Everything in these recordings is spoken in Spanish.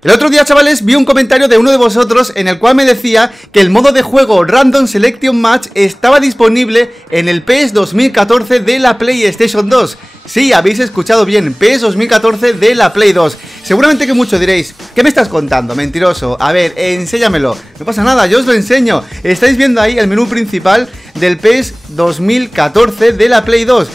El otro día, chavales, vi un comentario de uno de vosotros en el cual me decía que el modo de juego Random Selection Match estaba disponible en el PS 2014 de la PlayStation 2. Sí, habéis escuchado bien, PS 2014 de la Play 2. Seguramente que muchos diréis, ¿qué me estás contando? Mentiroso. A ver, enséñamelo. No pasa nada, yo os lo enseño. Estáis viendo ahí el menú principal del PS 2014 de la Play 2.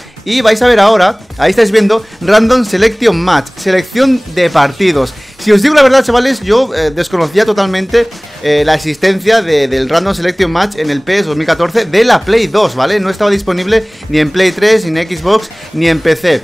Y vais a ver ahora, ahí estáis viendo Random Selection Match, selección de partidos. Si os digo la verdad, chavales, yo eh, desconocía totalmente eh, la existencia del Random Selection Match en el PS 2014 de la Play 2, ¿vale? No estaba disponible ni en Play 3, ni en Xbox, ni en PC.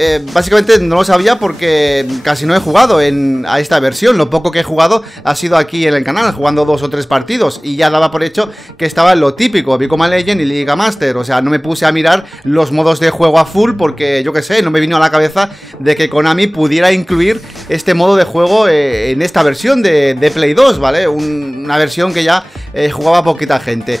Eh, básicamente no lo sabía porque casi no he jugado en, a esta versión. Lo poco que he jugado ha sido aquí en el canal, jugando dos o tres partidos. Y ya daba por hecho que estaba lo típico, Vicoma Legend y Liga Master. O sea, no me puse a mirar los modos de juego a full porque yo que sé, no me vino a la cabeza de que Konami pudiera incluir este modo de juego eh, en esta versión de, Play 2, ¿vale? una versión que ya eh, jugaba poquita gente.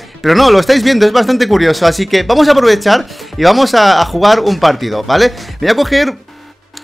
Pero no, lo estáis viendo, es bastante curioso. Así que vamos a aprovechar y vamos a, a jugar un partido, ¿vale? Me voy a coger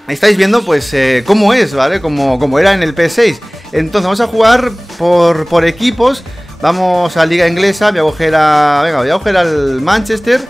Estáis viendo pues eh, cómo es, ¿vale? Como, como era en el P6 Entonces vamos a jugar por, por equipos. Vamos a Liga Inglesa Voy a coger a... Venga, voy a coger al Manchester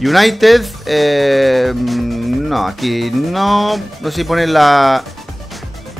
United eh, No, aquí no No sé si poner la...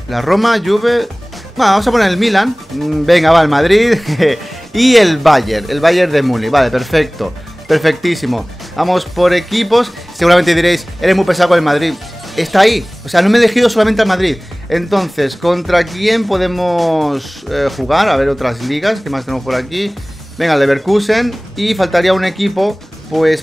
La Roma, Juve vamos a poner el Milan Venga, va, el Madrid Y el Bayern, el Bayern de Muli Vale, perfecto, perfectísimo Vamos por equipos. Seguramente diréis, eres muy pesado con el Madrid. Está ahí. O sea, no me he elegido solamente al Madrid. Entonces, ¿contra quién podemos eh, jugar? A ver, otras ligas. ¿Qué más tenemos por aquí? Venga, Leverkusen. Y faltaría un equipo. Pues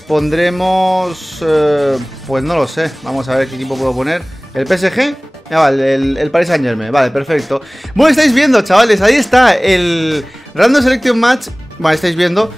pondremos... Eh, pues no lo sé. Vamos a ver qué equipo puedo poner. ¿El PSG? Ya vale, el, el Paris Saint Germain. Vale, perfecto. Bueno, estáis viendo, chavales. Ahí está el Random Selection Match. Vale, estáis viendo.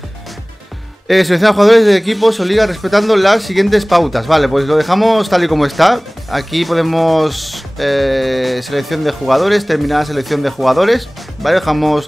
Eh, selecciona jugadores de equipos o respetando las siguientes pautas. Vale, pues lo dejamos tal y como está. Aquí podemos eh, selección de jugadores, terminar la selección de jugadores. Vale, dejamos...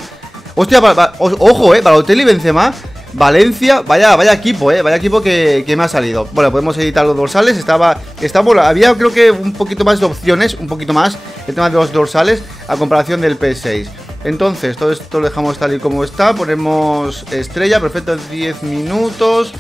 Hostia, ojo, eh, y Benzema. Valencia, vaya, vaya equipo, eh, vaya equipo que, me ha salido. Bueno, podemos editar los dorsales. Estaba, estaba, había creo que un poquito más de opciones, un poquito más el tema de los dorsales a comparación del PS6. Entonces, todo esto lo dejamos tal y como está. Ponemos estrella, perfecto, 10 minutos.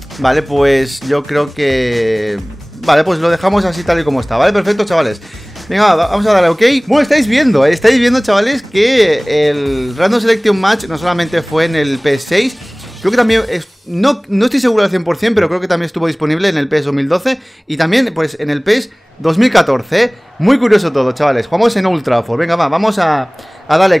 Vale, pues yo creo que... Vale, pues lo dejamos así tal y como está. Vale, perfecto, chavales. Venga, vamos a darle OK. Bueno, estáis viendo, ¿eh? estáis viendo, chavales, que el Random Selection Match no solamente fue en el PS6, Creo que también, no, no estoy seguro al 100%, pero creo que también estuvo disponible en el PS 2012 y también pues en el PS 2014. ¿eh? Muy curioso todo, chavales. Jugamos en Ultra Venga, va, vamos a, darle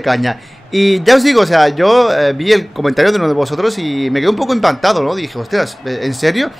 caña. Y ya os digo, o sea, yo eh, vi el comentario de uno de vosotros y me quedé un poco impactado, ¿no? Dije, hostias, eh, ¿en serio?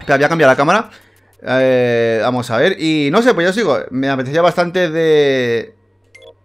Pero había cambiado la cámara. vamos a ver. Y no sé, pues ya os digo, me apetecía bastante de,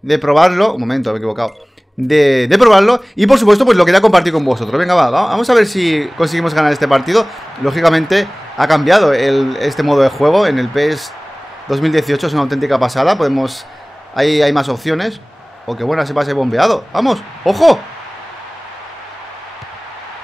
de probarlo. Un momento, me he equivocado de, probarlo Y por supuesto pues lo quería compartir con vosotros Venga, va, vamos a ver si conseguimos ganar este partido Lógicamente ha cambiado este modo de juego En el PES 2018 es una auténtica pasada Podemos... Ahí hay más opciones O oh, que buena se pase bombeado ¡Vamos! ¡Ojo!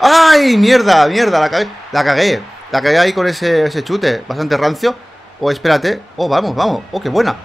¡Ay! ¡Mierda! ¡Mierda! La cagué La cagué La cagué ahí con ese, ese chute Bastante rancio O oh, espérate ¡Oh, vamos, vamos! ¡Oh, qué buena!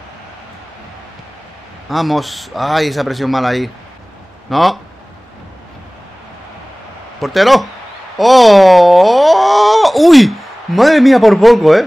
Vamos ¡Ay, esa presión mala ahí! No. Portero. ¡Oh! ¡Uy! Madre mía, por poco, ¿eh?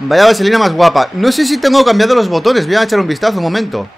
Vaya vaselina más guapa. No sé si tengo cambiado los botones. Voy a echar un vistazo un momento.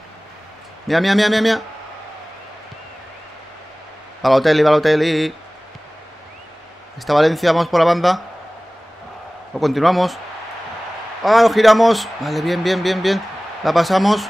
Mira, mira, mira, mira, mira. Balotelli, Balotelli. Esta Valencia, vamos por la banda. Lo continuamos. Ah, lo giramos. Vale, bien, bien, bien, bien. La pasamos.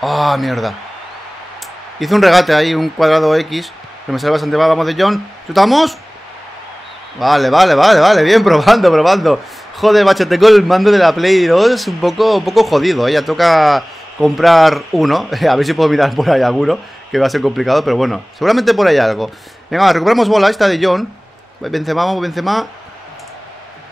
¡Ah, mierda! Hice un regate ahí, un cuadrado X. Que me sale bastante mal. Vamos de John. ¿Chutamos? Vale, vale, vale, vale. Bien, probando, probando. Joder, macho, tengo el mando de la Play 2 un poco, un poco jodido. ¿eh? Ya toca comprar uno. A ver si puedo mirar por ahí alguno. Que va a ser complicado, pero bueno. Seguramente por ahí algo. Venga, recuperamos bola. Esta de John. Benzema, vamos, Benzema.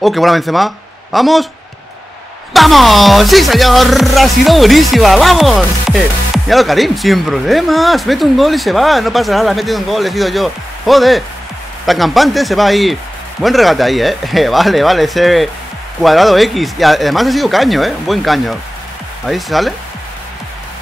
Oh, qué buena Benzema. ¡Vamos! ¡Vamos! ¡Sí, señor! ¡Ha sido buenísima! ¡Vamos! Eh, míralo, Karim, sin problemas. Mete un gol y se va. No pasa nada, ha metido un gol, he sido yo. ¡Joder! Tan campante, se va ahí. Buen regate ahí, ¿eh? vale, vale, ese... cuadrado X. Y además ha sido caño, ¿eh? Un buen caño. Ahí sale.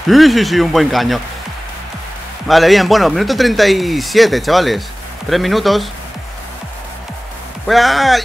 Sí, sí, sí, un buen caño. Vale, bien, bueno, minuto 37, chavales. Tres minutos. ¡Ay!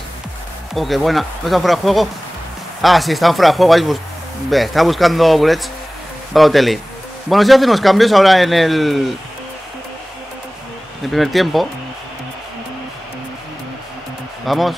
Oh, qué buena. ¿No está fuera de juego? Ah, sí, están fuera de juego. Ahí está buscando bullets. Balotelli. Bueno, se hacen unos cambios ahora en el... En el primer tiempo. Vamos.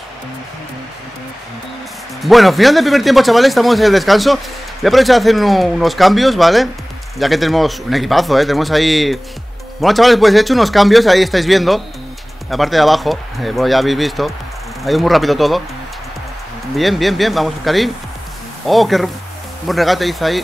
Bueno, final del primer tiempo, chavales. Estamos en el descanso. Voy a aprovechar de hacer unos cambios, ¿vale? Ya que tenemos un equipazo, ¿eh? Tenemos ahí... Bueno, chavales, pues he hecho unos cambios. Ahí estáis viendo. La parte de abajo. Eh, bueno, ya habéis visto. Ha ido muy rápido todo. Bien, bien, bien. Vamos, Karim. Oh, qué buen regate hizo ahí.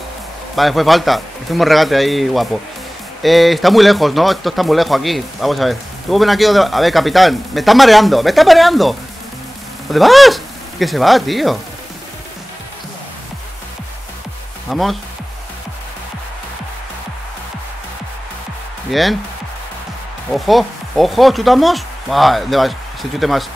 Vale, fue falta. Hizo un regate ahí, guapo. Eh, está muy lejos, ¿no? Esto está muy lejos aquí. Vamos a ver. Tú ven aquí. A ver, capitán. Me estás mareando. Me estás mareando. ¿Dónde vas? ¿Qué se va, tío? Vamos. Bien. Ojo. Ojo. ¿Chutamos? Ah, ¿Dónde vas? Ese chute más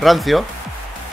rancio.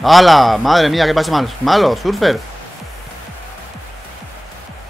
¡Hala! Madre mía, ¿qué pasa más malo? Surfer.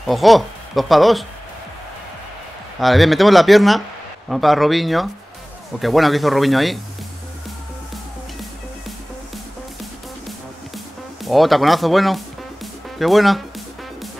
¡Ojo! Dos para dos. Vale, bien, metemos la pierna. Vamos para Robiño. Oh, qué bueno que hizo Robiño ahí. Oh, taconazo, bueno. Qué buena.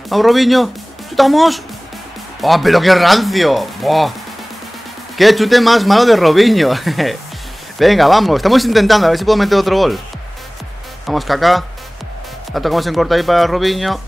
Vamos, Robiño. ¡Chutamos! ¡Oh, pero qué rancio! ¡Oh! ¡Qué chute más malo de Robiño! Venga, vamos. Estamos intentando. A ver si puedo meter otro gol. Vamos, Kaká. La tocamos en corta ahí para Robiño.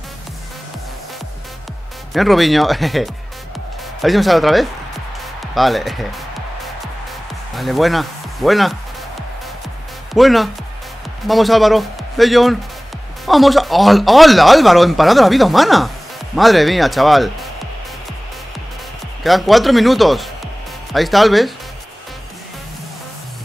Bien, Robiño. A ver si me sale otra vez. Vale. Vale, buena. Buena. Buena. Vamos, Álvaro. Bellón. Vamos a... ¡Hola, Álvaro! Empanado la vida humana. Madre mía, chaval. Quedan cuatro minutos. Ahí está Alves.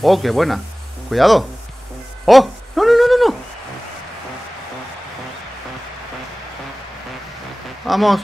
Oh, qué buena. Cuidado. Oh, no, no, no, no, no. Vamos.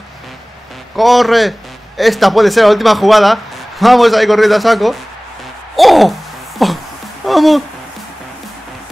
Corre. Esta puede ser la última jugada. Vamos ahí corriendo a saco. ¡Oh! oh ¡Vamos!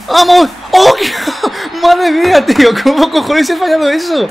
¡Vamos! ¡Oh! ¡Madre mía, tío! ¿Cómo cojones he fallado eso?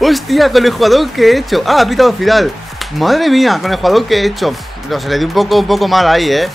¡Hostia! Con el jugador que he hecho. Ah, pitado final. Madre mía, con el jugador que he hecho. No, se le dio un poco, un poco mal ahí, ¿eh?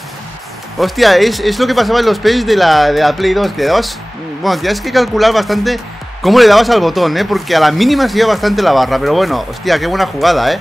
Hostia, es, lo que pasaba en los pages de la, de la Play 2, que dabas... Bueno, tienes que calcular bastante cómo le dabas al botón, ¿eh? Porque a la mínima se iba bastante la barra, pero bueno, hostia, qué buena jugada, ¿eh?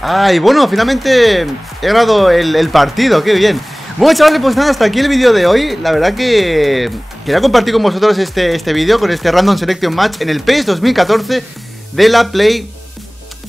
Ay, bueno, finalmente he ganado el, partido, qué bien. Bueno, chavales, pues nada, hasta aquí el vídeo de hoy. La verdad que quería compartir con vosotros este, este vídeo con este Random Selection Match en el PES 2014 de la Play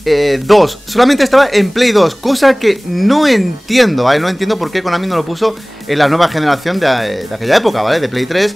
2. Eh, Solamente estaba en Play 2, cosa que no entiendo, ¿vale? No entiendo por qué Konami no lo puso en la nueva generación de, aquella época, ¿vale? De Play 3,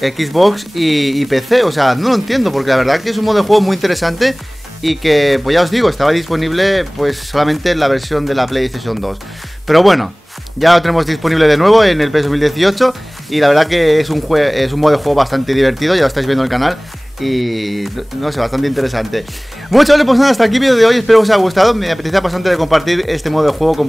Xbox y, PC. O sea, no lo entiendo, porque la verdad que es un modo de juego muy interesante y que, pues ya os digo, estaba disponible pues solamente en la versión de la PlayStation 2. Pero bueno, ya lo tenemos disponible de nuevo en el PS 2018 y la verdad que es un, es un modo de juego bastante divertido, ya lo estáis viendo en el canal y no sé, bastante interesante. Bueno chavales, pues nada, hasta aquí el vídeo de hoy, espero que os haya gustado, me apetecía bastante de compartir este modo de juego con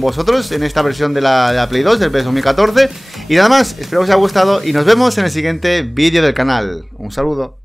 vosotros en esta versión de la, Play 2 del PS 2014 y nada más, espero que os haya gustado y nos vemos en el siguiente vídeo del canal. Un saludo.